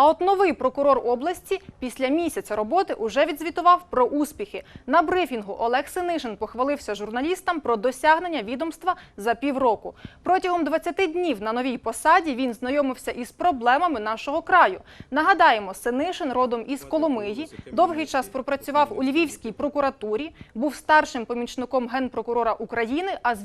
А от новий прокурор області після місяця роботи уже відзвітував про успіхи. На брифінгу Олег Синишин похвалився журналістам про досягнення відомства за півроку. Протягом 20 днів на новій посаді він знайомився із проблемами нашого краю. Нагадаємо, Синишин родом із Коломиї, довгий час пропрацював у Львівській прокуратурі, був старшим помічником генпрокурора України, а з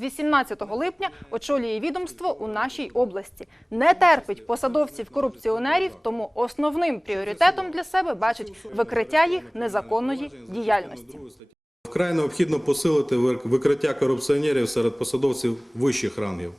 18 липня очолює відомство у нашій області. Не терпить посадовців-корупціонерів, тому основним пріоритетом для себе бачить викриття їх незаконної діяльності. Вкрай необхідно посилити викриття корупціонерів серед посадовців вищих рангів.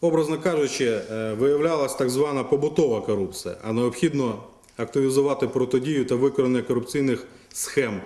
Образно кажучи, е, виявлялась так звана побутова корупція, а необхідно активізувати протидію та виконання корупційних схем,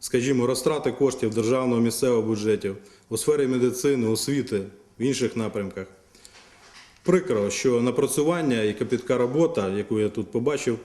скажімо, розтрати коштів державного місцевого бюджетів у сфері медицини, освіти, в інших напрямках. Прикро, що напрацювання і капітка робота, яку я тут побачив,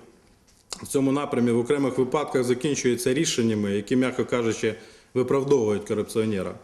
в цьому напрямі в окремих випадках закінчується рішеннями, які, м'яко кажучи, виправдовують корупціонера.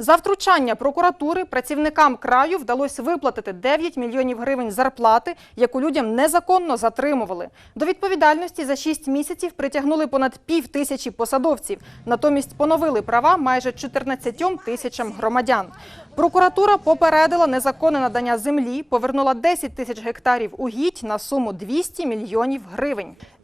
За втручання прокуратури працівникам краю вдалося виплатити 9 мільйонів гривень зарплати, яку людям незаконно затримували. До відповідальності за 6 місяців притягнули понад пів тисячі посадовців. Натомість поновили права майже 14 тисячам громадян. Прокуратура попередила незаконне надання землі, повернула 10 тисяч гектарів угідь на суму 200 мільйонів гривень.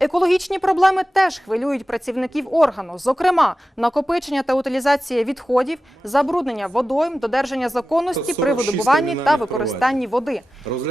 Екологічні проблеми теж хвилюють працівників органу. Зокрема, накопичення та утилізація відходів, забруднення водойм, додержання законності при видобуванні та використанні води.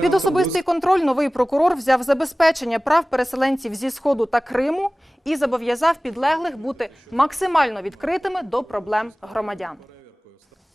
Під особистий контроль новий прокурор взяв забезпечення прав переселенців зі Сходу та Криму і зобов'язав підлеглих бути максимально відкритими до проблем громадян.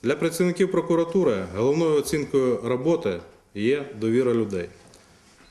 Для працівників прокуратури головною оцінкою роботи є довіра людей.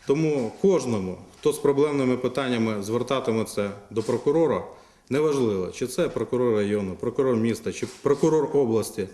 Тому кожному, хто з проблемними питаннями звертатиметься до прокурора, неважливо, чи це прокурор району, прокурор міста, чи прокурор області,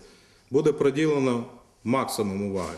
буде приділено максимум уваги.